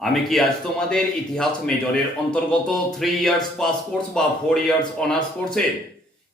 আমি কি আজ তোমাদের ইতিহাস মেজরের অন্তর্গত থ্রি ইয়ার্স পাস কোর্স বা ফোর ইয়ার্স অনার্স কোর্সের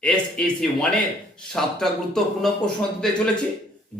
এস ইসি ওয়ানের সাতটা গুরুত্বপূর্ণ প্রশ্ন দিতে চলেছি?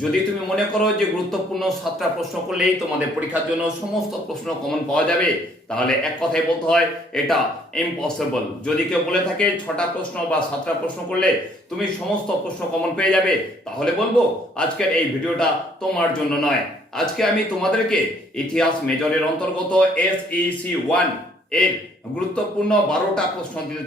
যদি তুমি মনে করো যে গুরুত্বপূর্ণ সাতটা প্রশ্ন করলেই তোমাদের পরীক্ষার জন্য সমস্ত প্রশ্ন কমন পাওয়া যাবে, তাহলে এক কথায় বলতে হয়, এটা ইম্পসিবল যদি কেউ বলে থাকে ছটা প্রশ্ন বা সাতটা প্রশ্ন করলে তুমি সমস্ত প্রশ্ন কমন পেয়ে যাবে, তাহলে বলব আজকের এই ভিডিওটা তোমার জন্য নয়। আজকে আমি তোমাদেরকে ইতিহাস মেজরের অন্তর্গত এস সি ওয়ানের গুরুত্বপূর্ণ বারোটা প্রশ্ন দিতে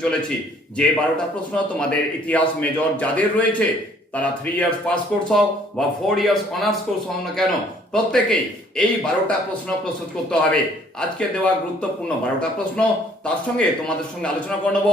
চলেছি। যে বারোটা প্রশ্ন তোমাদের ইতিহাস মেজর যাদের রয়েছে তারা থ্রি ইয়ার্স পাস কোর্স হোক বা ফোর ইয়ার্স অনার্স কোর্স হোক না কেন? প্রত্যেকেই এই বারোটা প্রশ্ন প্রস্তুত করতে হবে। আজকে দেওয়া গুরুত্বপূর্ণ বারোটা প্রশ্ন, তার সঙ্গে তোমাদের সঙ্গে আলোচনা করে নেব।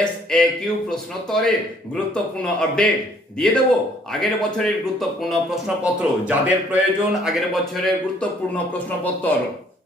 এস এ কিউ প্রশ্নোত্তরের গুরুত্বপূর্ণ আপডেট দিয়ে দেবো। আগের বছরের গুরুত্বপূর্ণ প্রশ্নপত্র, যাদের প্রয়োজন আগের বছরের গুরুত্বপূর্ণ প্রশ্নপত্র।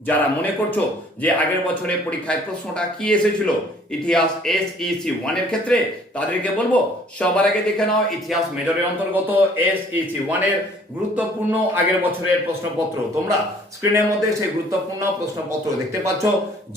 যারা মনে করছ যে আগের বছরের পরীক্ষায় প্রশ্নটা কি এসেছিল? ইতিহাস এস ইসি ওয়ানের ক্ষেত্রে তাদেরকে বলব, সবার আগে দেখে নাও ইতিহাস মেজরের অন্তর্গত এস ইসি ওয়ানের গুরুত্বপূর্ণ আগের বছরের প্রশ্নপত্র। তোমরা স্ক্রিনের মধ্যে সেই গুরুত্বপূর্ণ প্রশ্নপত্র দেখতে পাচ্ছ।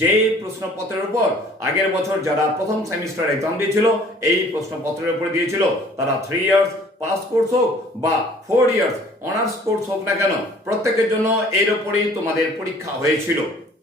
যেই প্রশ্নপত্রের উপর আগের বছর যারা প্রথম সেমিস্টার এক্সাম দিয়েছিল, এই প্রশ্নপত্রের উপর দিয়েছিল, তারা থ্রি ইয়ার্স পাস কোর্স হোক বা ফোর ইয়ার্স অনার্স কোর্স হোক না কেন, প্রত্যেকের জন্য এর ওপরেই তোমাদের পরীক্ষা হয়েছিল।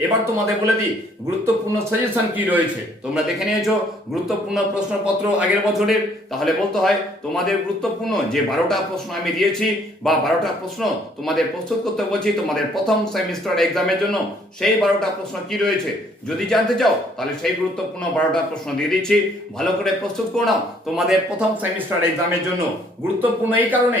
এবার তোমাদের বলে দিই, গুরুত্বপূর্ণ সাজেশন কি রয়েছে? তোমরা দেখে নিয়েছো, গুরুত্বপূর্ণ প্রশ্নপত্র আগের বছরের। তাহলে বলতে হয়, তোমাদের গুরুত্বপূর্ণ যে বারোটা প্রশ্ন আমি দিয়েছি, বা বারোটা প্রশ্ন তোমাদের প্রস্তুত করতে বলছি তোমাদের প্রথম সেমিস্টার এক্সামের জন্য, সেই বারোটা প্রশ্ন কি রয়েছে? যদি জানতে চাও, তাহলে সেই গুরুত্বপূর্ণ বারোটা প্রশ্ন দিয়ে দিচ্ছি। ভালো করে প্রস্তুত করে নাও তোমাদের প্রথম সেমিস্টার এক্সামের জন্য। গুরুত্বপূর্ণ এই কারণে,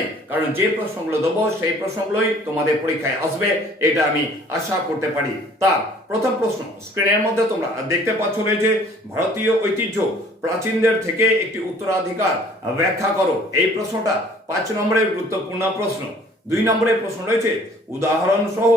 কারণ যে প্রশ্নগুলো দেবো, সেই প্রশ্নগুলোই তোমাদের পরীক্ষায় আসবে, এটা আমি আশা করতে পারি। তার প্রথম প্রশ্ন স্ক্রিনের মধ্যে তোমরা দেখতে পাচ্ছ রয়েছে ভারতীয় ঐতিহ্য প্রাচীনদের থেকে একটি উত্তরাধিকার ব্যাখ্যা করো। এই প্রশ্নটা পাঁচ নম্বরের গুরুত্বপূর্ণ প্রশ্ন। দুই নম্বরের প্রশ্ন রয়েছে, উদাহরণ সহ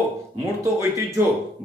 মূর্ত ঐতিহ্য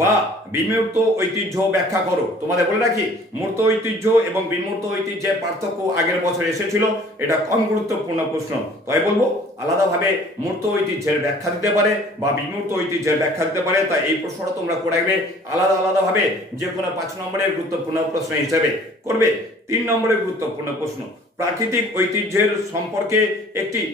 বা বিমূর্ত ঐতিহ্য ব্যাখ্যা করো। তোমাদের বলে রাখি, মূর্ত ঐতিহ্য এবং বিমূর্ত ঐতিহ্যের পার্থক্য আগের বছর এসেছিল, এটা কম গুরুত্বপূর্ণ প্রশ্ন। তাই বলব, আলাদাভাবে মূর্ত ঐতিহ্যের ব্যাখ্যা দিতে পারে বা বিমূর্ত ঐতিহ্যের ব্যাখ্যা দিতে পারে, তাই এই প্রশ্নটা তোমরা করে রাখবে। আলাদা আলাদাভাবে যে কোনো পাঁচ নম্বরের গুরুত্বপূর্ণ প্রশ্ন হিসেবে করবে। তিন নম্বরের গুরুত্বপূর্ণ প্রশ্ন প্রাকৃতিক ঐতিহ্যের সম্পর্কে একটি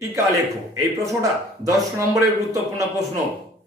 টিকা লেখো। এই প্রশ্নটা দশ নম্বরের গুরুত্বপূর্ণ প্রশ্ন।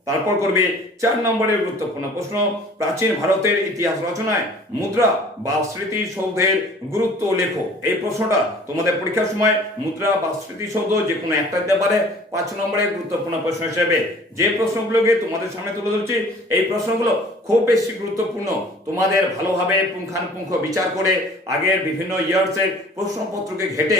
তারপর করবে চার নম্বরের গুরুত্বপূর্ণ প্রশ্ন। প্রাচীন ভারতের ইতিহাস রচনায় মুদ্রা বা স্মৃতিসৌধের গুরুত্ব লেখো। এই প্রশ্নটা তোমাদের পরীক্ষার সময় মুদ্রা বা স্মৃতিসৌধ যে কোনো একটা দিতে পারে। পাঁচ নম্বরের গুরুত্বপূর্ণ প্রশ্ন হিসেবে যে প্রশ্নগুলোকে তোমাদের সামনে তুলে ধরছি, এই প্রশ্নগুলো খুব বেশি গুরুত্বপূর্ণ। তোমাদের ভালোভাবে পুঙ্খানুপুঙ্খ বিচার করে আগের বিভিন্ন ইয়ার্সের প্রশ্নপত্রকে ঘেটে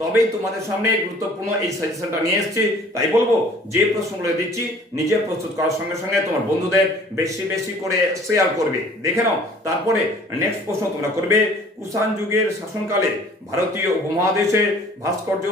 তবেই তোমাদের সামনে গুরুত্বপূর্ণ এই সাজেশনটা নিয়ে এসেছি। তাই বলব, যে প্রশ্নগুলো দিচ্ছি, নিজে প্রস্তুত করার সঙ্গে সঙ্গে তোমার বন্ধুদের বেশি বেশি করে শেয়ার করবে। দেখে নাও, তারপরে নেক্সট প্রশ্ন তোমরা করবে, কুষাণ যুগের শাসনকালে ভারতীয় উপমহাদেশে ভাস্কর্য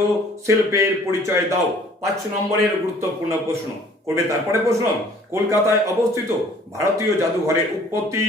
শিল্পের পরিচয় দাও। পাঁচ নম্বরের গুরুত্বপূর্ণ প্রশ্ন। করবে। তারপরে প্রশ্ন কলকাতায় অবস্থিত ভারতীয় জাদুঘরের উৎপত্তি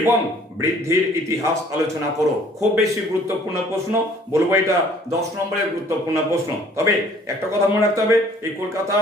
এবং বৃদ্ধির ইতিহাস আলোচনা করো। খুব বেশি গুরুত্বপূর্ণ প্রশ্ন, বলব এটা দশ নম্বরের গুরুত্বপূর্ণ প্রশ্ন। তবে একটা কথা মনে রাখতে হবে, এই কলকাতা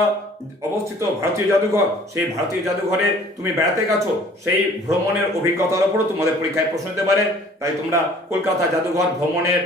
অবস্থিত ভারতীয় জাদুঘর, সেই ভারতীয় জাদুঘরে তুমি বেড়াতে গেছো, সেই ভ্রমণের অভিজ্ঞতার উপরও তোমাদের পরীক্ষায় প্রশ্ন দিতে পারে। তাই তোমরা কলকাতা জাদুঘর ভ্রমণের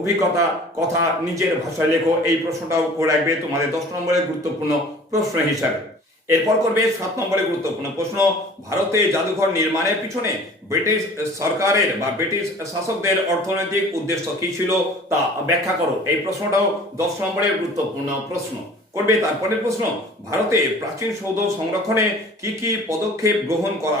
অভিজ্ঞতা, কথা নিজের ভাষায় লেখো, এই প্রশ্নটাও করে রাখবে তোমাদের দশ নম্বরের গুরুত্বপূর্ণ প্রশ্ন হিসাবে। এরপর করবে সাত নম্বরে গুরুত্বপূর্ণ প্রশ্ন, ভারতে জাদুঘর নির্মাণের পিছনে ব্রিটিশ সরকারের বা ব্রিটিশ শাসকদের অর্থনৈতিক উদ্দেশ্য কি ছিল তা ব্যাখ্যা করো। এই প্রশ্নটাও দশ নম্বরের গুরুত্বপূর্ণ প্রশ্ন। করবে তারপরের প্রশ্ন, ভারতে প্রাচীন সৌধ সংরক্ষণে কি কি পদক্ষেপ গ্রহণ করা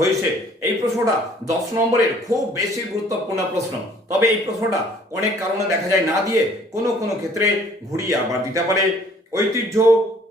হয়েছে? এই প্রশ্নটা দশ নম্বরের খুব বেশি গুরুত্বপূর্ণ প্রশ্ন। তবে এই প্রশ্নটা অনেক কারণে দেখা যায় না দিয়ে কোনো কোনো ক্ষেত্রে ঘুরিয়ে আবার দিতে পারে। ঐতিহ্য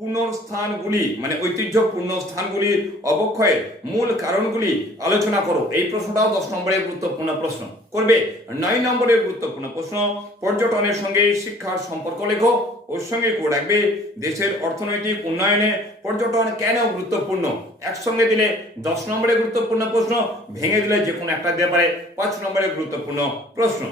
পুনর্স্থানগুলি মানে ঐতিহ্যপূর্ণ স্থানগুলির অবক্ষয়ের মূল কারণগুলি আলোচনা করো। এই প্রশ্নটাও দশ নম্বরের গুরুত্বপূর্ণ প্রশ্ন। করবে? নয় নম্বরের গুরুত্বপূর্ণ প্রশ্ন, পর্যটনের সঙ্গে শিক্ষার সম্পর্ক লেখো। ওর সঙ্গে করে রাখবে? দেশের অর্থনৈতিক উন্নয়নে পর্যটন কেন গুরুত্বপূর্ণ? একসঙ্গে দিলে দশ নম্বরের গুরুত্বপূর্ণ প্রশ্ন, ভেঙে দিলে যে কোনো একটা দিতে পারে। পাঁচ নম্বরের গুরুত্বপূর্ণ প্রশ্ন।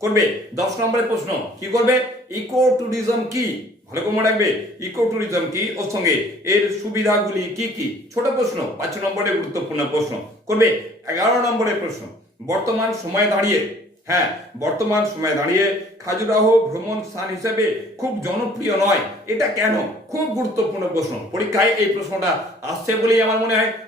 করবে? দশ নম্বরের প্রশ্ন, কি করবে? ইকো ট্যুরিজম কি? ভালো করে মনে রাখবে ইকো ট্যুরিজম কি? ওর সঙ্গে এর সুবিধাগুলি কি কি? ছোট প্রশ্ন, পাঁচ নম্বরে গুরুত্বপূর্ণ প্রশ্ন। করবে এগারো নম্বরের প্রশ্ন। বর্তমান সময়ে দাঁড়িয়ে হ্যাঁ বর্তমান সময়ে দাঁড়িয়ে খাজুরাহো ভ্রমণ স্থান হিসেবে খুব জনপ্রিয় নয়। এটা কেন? খুব গুরুত্বপূর্ণ প্রশ্ন। পরীক্ষায় এই প্রশ্নটা আসছে বলেই আমার মনে হয়।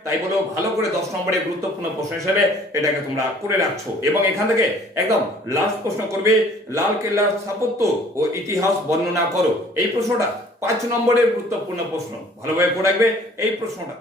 তাই বলেও ভালো করে দশ নম্বরের গুরুত্বপূর্ণ প্রশ্ন হিসেবে এটাকে তোমরা করে রাখছো। এবং এখান থেকে একদম লাস্ট প্রশ্ন করবে, লাল কেল্লার স্থাপত্য ও ইতিহাস বর্ণনা করো। এই প্রশ্নটা পাঁচ নম্বরের গুরুত্বপূর্ণ প্রশ্ন। ভালোভাবে করে রাখবে। এই প্রশ্নটা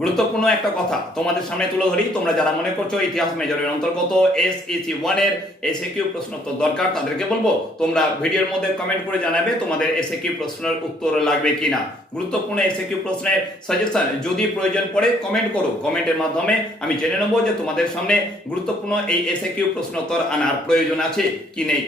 গুরুত্বপূর্ণ একটা কথা তোমাদের সামনে তুলে ধরি। তোমরা যারা মনে করছ ইতিহাস মেজরের অন্তর্গত এস ইসি ওয়ানের এসে কিউ প্রশ্ন তো দরকার, তাদেরকে বলব, তোমরা ভিডিওর মধ্যে কমেন্ট করে জানাবে তোমাদের এসে কিউ প্রশ্নের উত্তর লাগবে কিনা। গুরুত্বপূর্ণ এসে কিউ প্রশ্নের সাজেশন যদি প্রয়োজন পড়ে কমেন্ট করো। কমেন্টের মাধ্যমে আমি জেনে নেব যে তোমাদের সামনে গুরুত্বপূর্ণ এই এসে কিউ প্রশ্নোত্তর আনার প্রয়োজন আছে কি নেই।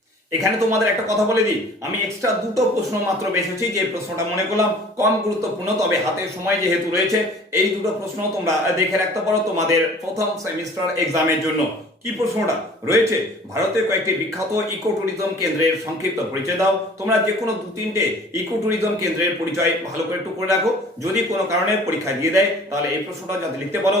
এখানে তোমাদের একটা কথা বলে দিই। আমি এক্সট্রা দুটো প্রশ্ন মাত্র বেছেছি, যে প্রশ্নটা মনে করলাম কম গুরুত্বপূর্ণ, তবে হাতে সময় যেহেতু রয়েছে, এই দুটো প্রশ্ন তোমরা দেখে রাখতে পারো তোমাদের প্রথম সেমিস্টার এক্সামের জন্য। কি প্রশ্নটা? রয়েছে, ভারতের কয়েকটি বিখ্যাত ইকো ট্যুরিজম কেন্দ্রের সংক্ষিপ্ত পরিচয় দাও। তোমরা যে কোনো দু তিনটে ইকো ট্যুরিজম কেন্দ্রের পরিচয় ভালো করে একটু করে রাখো। যদি কোনো কারণে পরীক্ষা দিয়ে দেয়, তাহলে এই প্রশ্নটা যাতে লিখতে পারো।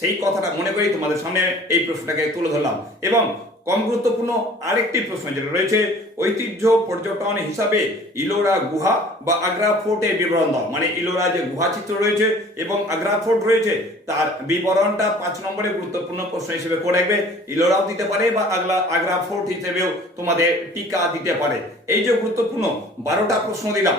সেই কথাটা মনে করেই তোমাদের সামনে এই প্রশ্নটাকে তুলে ধরলাম। এবং কম গুরুত্বপূর্ণ আরেকটি প্রশ্ন যেটা রয়েছে, ঐতিহ্য পর্যটন হিসাবে ইলোরা গুহা বা আগ্রা ফোর্টের বিবরণ দাও। মানে ইলোরা যে গুহা চিত্র রয়েছে এবং আগ্রা ফোর্ট রয়েছে, তার বিবরণটা পাঁচ নম্বরে গুরুত্বপূর্ণ প্রশ্ন হিসেবে করে রাখবে। ইলোরাও দিতে পারে বা আগ্রা আগ্রা ফোর্ট হিসেবেও তোমাদের টিকা দিতে পারে। এই যে গুরুত্বপূর্ণ বারোটা প্রশ্ন দিলাম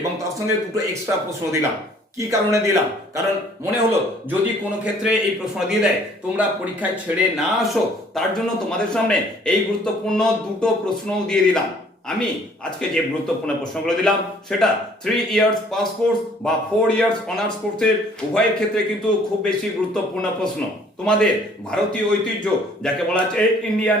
এবং তার সঙ্গে দুটো এক্সট্রা প্রশ্ন দিলাম। কি কারণে দিলাম? কারণ মনে হলো, যদি কোনো ক্ষেত্রে এই প্রশ্ন দিয়ে দেয়, তোমরা পরীক্ষায় ছেড়ে না আসো, তার জন্য তোমাদের সামনে এই গুরুত্বপূর্ণ দুটো প্রশ্নও দিয়ে দিলাম। আমি আজকে যে গুরুত্বপূর্ণ প্রশ্নগুলো দিলাম, সেটা থ্রি ইয়ার্স পাস কোর্স বা ফোর ইয়ার্স অনার্স কোর্সের উভয়ের ক্ষেত্রে কিন্তু খুব বেশি গুরুত্বপূর্ণ প্রশ্ন। তোমাদের ভারতীয় ঐতিহ্য, যাকে বলা হচ্ছে ইন্ডিয়ান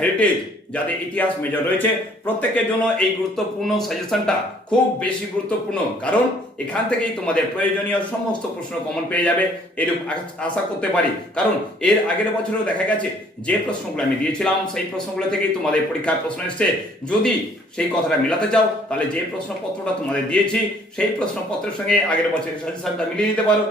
হেরিটেজ যাদের ইতিহাস মেজর রয়েছে, প্রত্যেকের জন্য এই গুরুত্বপূর্ণ সাজেশনটা খুব বেশি গুরুত্বপূর্ণ। কারণ এখান থেকেই তোমাদের প্রয়োজনীয় সমস্ত প্রশ্ন কমন পেয়ে যাবে, এরূপ আশা করতে পারি। কারণ এর আগের বছরেও দেখা গেছে, যে প্রশ্নগুলো আমি দিয়েছিলাম, সেই প্রশ্নগুলো থেকেই তোমাদের পরীক্ষার প্রশ্ন এসছে। যদি সেই কথাটা মেলাতে চাও, তাহলে যে প্রশ্নপত্রটা তোমাদের দিয়েছি, সেই প্রশ্নপত্রের সঙ্গে আগের বছরের সাজেশনটা মিলিয়ে নিতে পারো,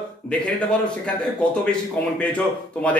দেখে নিতে পারো, সেখান থেকে কত বেশি কমন পেয়েছ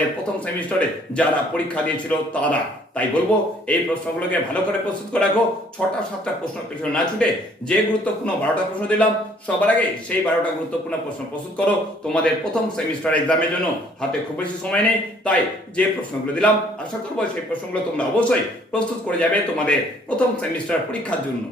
তোমাদের প্রথম সেমিস্টারে যারা পরীক্ষা দিয়েছিল তারা। তাই বলব, এই প্রশ্নগুলোকে ভালো করে প্রস্তুত করে রাখো। ছটা, সাতটা প্রশ্ন পেছনে না ছুটে যে গুরুত্বপূর্ণ বারোটা প্রশ্ন দিলাম, সবার আগে সেই বারোটা গুরুত্বপূর্ণ প্রশ্ন প্রস্তুত করো। তোমাদের প্রথম সেমিস্টার এক্সামের জন্য হাতে খুব বেশি সময় নেই, তাই যে প্রশ্নগুলো দিলাম, আশা করব সেই প্রশ্নগুলো তোমরা অবশ্যই প্রস্তুত করে যাবে তোমাদের প্রথম সেমিস্টার পরীক্ষার জন্য।